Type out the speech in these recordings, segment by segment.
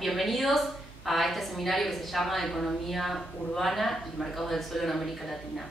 bienvenidos a este seminario que se llama Economía Urbana y Mercados del Suelo en América Latina.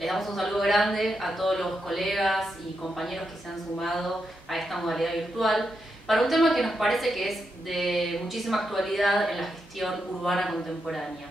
Les damos un saludo grande a todos los colegas y compañeros que se han sumado a esta modalidad virtual para un tema que nos parece que es de muchísima actualidad en la gestión urbana contemporánea.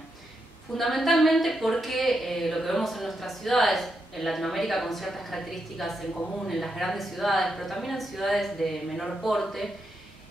Fundamentalmente porque eh, lo que vemos en nuestras ciudades, en Latinoamérica con ciertas características en común, en las grandes ciudades, pero también en ciudades de menor porte,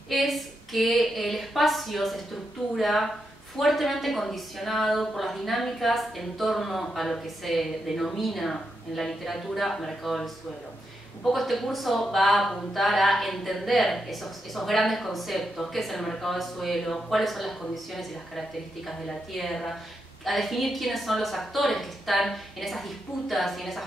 es que el espacio se estructura fuertemente condicionado por las dinámicas en torno a lo que se denomina en la literatura mercado del suelo. Un poco este curso va a apuntar a entender esos, esos grandes conceptos, qué es el mercado del suelo, cuáles son las condiciones y las características de la tierra, a definir quiénes son los actores que están en esas disputas y en esas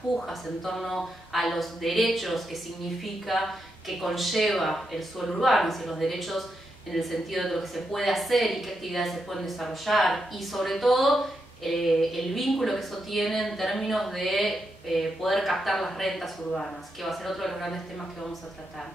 pujas en torno a los derechos que significa que conlleva el suelo urbano, es los derechos en el sentido de lo que se puede hacer y qué actividades se pueden desarrollar y sobre todo eh, el vínculo que eso tiene en términos de eh, poder captar las rentas urbanas, que va a ser otro de los grandes temas que vamos a tratar.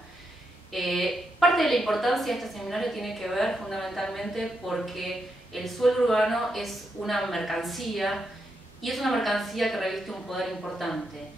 Eh, parte de la importancia de este seminario tiene que ver fundamentalmente porque el suelo urbano es una mercancía y es una mercancía que reviste un poder importante.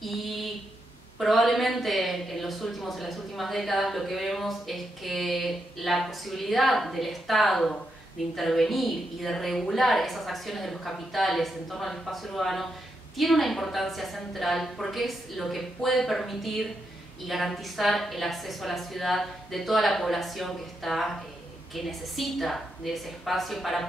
Y Probablemente en, los últimos, en las últimas décadas lo que vemos es que la posibilidad del Estado de intervenir y de regular esas acciones de los capitales en torno al espacio urbano tiene una importancia central porque es lo que puede permitir y garantizar el acceso a la ciudad de toda la población que está eh, que necesita de ese espacio para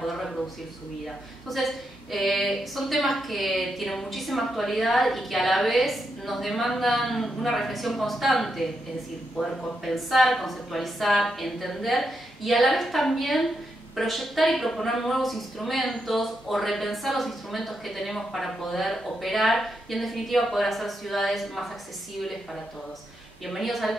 poder reproducir su vida. Entonces, eh, son temas que tienen muchísima actualidad y que a la vez nos demandan una reflexión constante, es decir, poder pensar, conceptualizar, entender y a la vez también proyectar y proponer nuevos instrumentos o repensar los instrumentos que tenemos para poder operar y en definitiva poder hacer ciudades más accesibles para todos. Bienvenidos al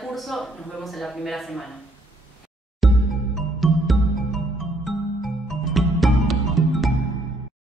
curso, nos vemos en la primera semana.